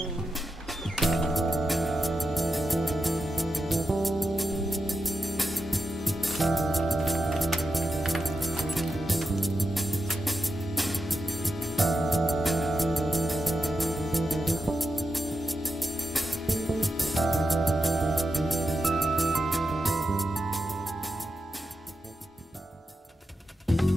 Thank.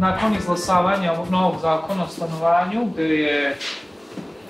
Nakon izglasavanja ovog novog zakona o stanovanju, gde je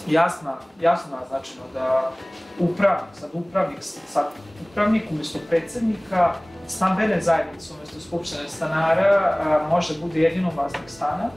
jasna, jasno naznačeno da upravnik, sad upravnik, sad upravnik umjesto predsednika, stambene zajednice umjesto skupštine stanara a, može bude jedino vlasnik stana.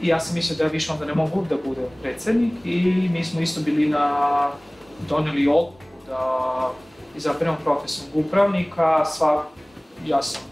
I ja sam mislio da ja više onda ne mogu da bude predsednik i mi smo isto bili na, doneli odluku da izaberemo profesionalnog upravnika, sva, ja sam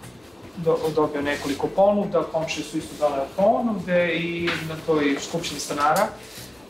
do, dobio nekoliko ponuda, komšije su isto dale ponude i na toj skupštini stanara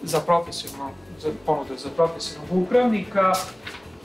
za profesionalno, za ponude za profesionalnog upravnika,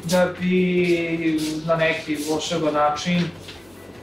da bi na neki volšeban način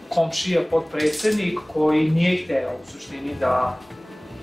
komšija podpredsednik koji nije hteo u suštini da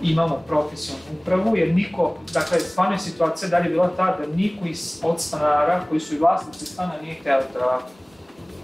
imamo profesionalnu upravu, jer niko, dakle, stvarno je situacija dalje bila ta da niko iz, od stanara koji su i vlasnici stana nije hteo da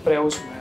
preuzme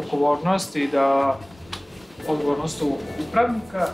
odgovornost i da odgovornost upravnika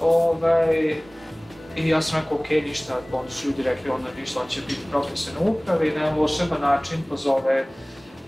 ovaj, I ja sam rekao, ok, ništa, onda su ljudi rekli, onda ništa, on će biti profesionalna uprava i na volšeban način pozove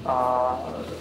a,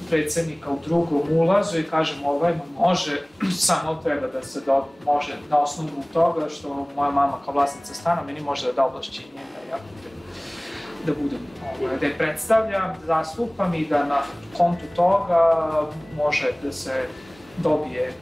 predsednika u drugom ulazu i kažem, ovaj može, samo treba da se do, može na osnovu toga što moja mama kao vlasnica stana meni može da da oblašćenje da ja da budem, ovaj, da je predstavljam, da zastupam i da na kontu toga može da se dobije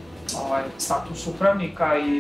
ovaj, status upravnika i,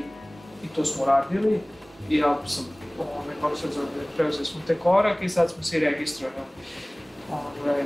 i to smo radili. I ja sam, ovaj, kako se zove, preuzeli smo te korak i sad smo se registrovali. Ovaj,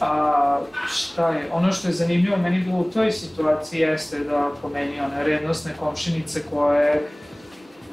a šta je, ono što je zanimljivo meni bilo u toj situaciji jeste da po meni one rednostne komšinice koje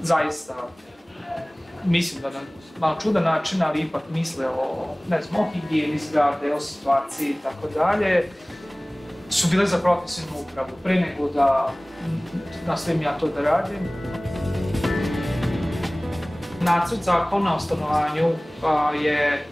zaista mislim da na malo čudan način, ali ipak misle o, ne znam, o higijeni zgrade, o situaciji i tako dalje, su bile za profesionalnu upravu, pre nego da nastavim ja to da radim. Nacrt zakona o stanovanju a, je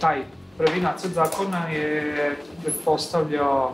taj prvi nacrt zakona je postavljao,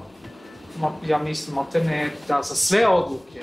ja mislim, otene da za sve odluke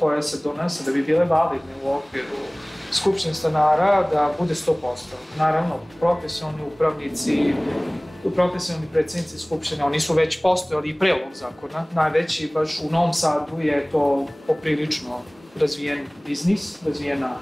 koje se donese, da bi bile validne u okviru Skupštine stanara da bude 100%. Naravno, profesionalni upravnici, profesionalni predsednici Skupštine, oni su već postojali i pre ovog zakona. Najveći, baš u Novom Sadu je to poprilično razvijen biznis, razvijena,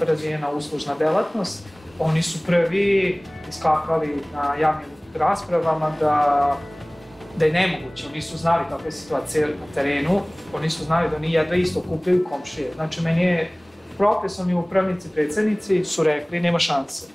razvijena uslužna delatnost. Oni su prvi iskakali na javnim raspravama da da je nemoguće, oni su znali kakve situacije na terenu, oni su znali da oni jedva isto kupili komšije. Znači, meni je profesionalni upravnici, predsednici su rekli nema šanse.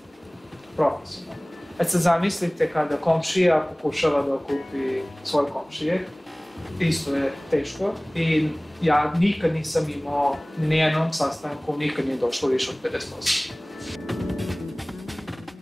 Profesionalno. E sad zamislite kada komšija pokušava da kupi svoje komšije, isto je teško i ja nikad nisam imao nijednom sastanku, nikad nije došlo više od 50%.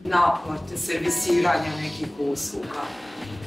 Naplate, servisiranja nekih usluga.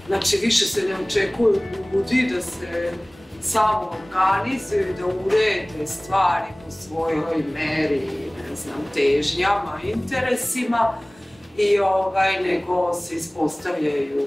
Znači, više se ne očekuju ljudi da se samo organizuju da urede stvari po svojoj meri, ne znam, težnjama, interesima i ovaj, nego se ispostavljaju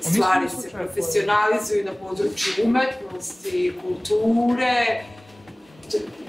stvari se profesionalizuju na području umetnosti, kulture,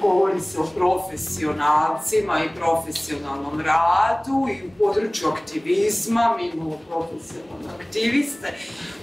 govori se o profesionalcima i profesionalnom radu i u području aktivizma, mi imamo profesionalne aktiviste,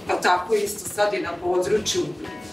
pa tako isto sad i na području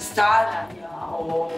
staranja o,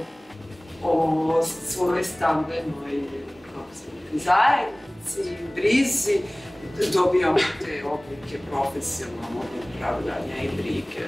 o svojoj stambenoj zajednici, brizi, dobijamo te oblike profesionalnog upravljanja i brige,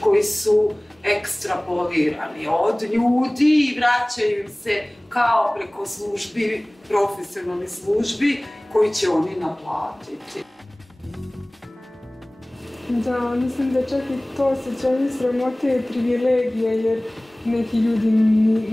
koji su ekstrapolirani od ljudi i vraćaju im se kao preko službi, profesionalnih službi koji će oni naplatiti. Da, mislim da čak i to osjećanje sramote je privilegija, jer neki ljudi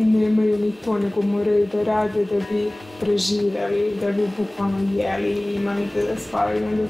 nemaju ni to, nego moraju da rade da bi preživeli, da bi bukvalno jeli i imali da spavaju.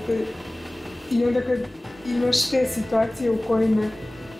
I onda kad imaš te situacije u kojima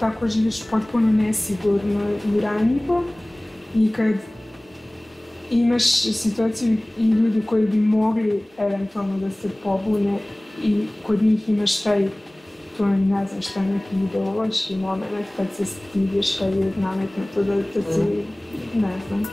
tako živiš potpuno nesigurno i ranjivo i kad imaš situaciju i ljudi koji bi mogli eventualno da se pobune i kod njih imaš taj to je, ne znam šta, neki ideološki moment kad se stidiš, kad je nametnuto da, da si, ne znam.